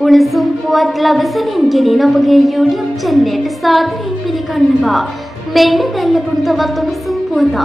උණුසුම් පුවත් ලබසනින් ගෙනෙන ඔබගේ YouTube චැනලයට සාදරයෙන් පිළිගන්නවා. මෙන්න දැන් ලැබුණු තවත් උණුසුම් පුවතක්.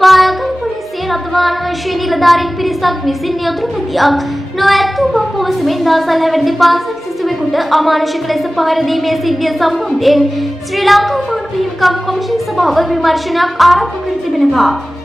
පායකල් පොලිසිය රථවාහන වංශයේ නිලධාරීන් පිරිසක් විසින් නියුතුපතියක් නොඇත්තු බව පවසමින් දාසල් හැවිරිදි පාසල් සිසුවෙකුට අමානුෂික ලෙස පහර දීමේ සිද්ධිය සම්බන්ධයෙන් ශ්‍රී ලංකා මානව හිමිකම් කොමිෂන් සභාව විමර්ශනයක් ආරම්භ කර තිබෙනවා.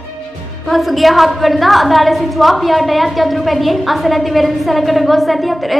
පසුගිය හත්වනදා අදාළ සිසුවා පියාට අයත් යතුරුපැදියෙන් අසලැති වෙරඳ සැලකට ගොස් ඇති අතර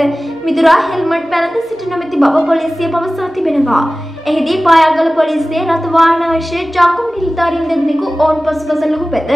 මිදුරා හෙල්මට් පැළඳ සිට නොමැති බව පොලිසිය පවසා තිබෙනවා. එහිදී පායාගල පොලිසියේ රථවාහන අංශයේ ජංගම නිලධාරීන් දෙදෙනෙකු ඔවුන් පසුපස ලොහු පෙත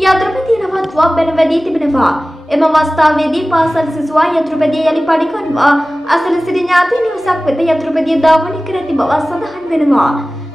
යතුරුපැදිය නවත්වා බැන වැදී තිබෙනවා. එම අවස්ථාවේදී පාසල් සිසුවා යතුරුපැදිය යලි පඩිකන්වා අසල සිටි ඥාති නිවසක් වෙත යතුරුපැදිය ධාවනය කර ඇති බව සඳහන් වෙනවා.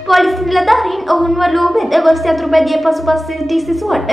පොලිස් නිලධාරීන් ඔවුන්ව ලූබෙද ගොස් යතුරුපැදිය පසුපස සිටි සිසුවට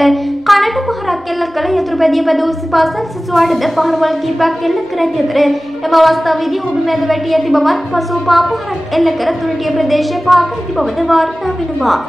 කනට පහරක් එල්ල කළ යතුරුපැදිය පැදූ පාසල් සිසුවාටද පහරවල් කිහිපයක් එල්ල කර ඇති අතර එම අවස්ථාවේදී ඔහු මැද වැටි ඇති බවත් පසුව පා පහරක් එල්ල කර තුරටිය ප්‍රදේශයේ පාක ඇති බවද වාර්තා වෙනවා.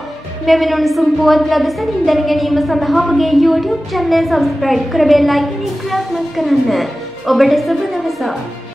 මෙවැනි උණුසුම් පුවත් ලදසනින් දැන ගැනීම සඳහා ඔබගේ YouTube channel subscribe කර බෙල් icon එක ක්‍රියාත්මක කරන්න. ඔබට සුබ දවසක්.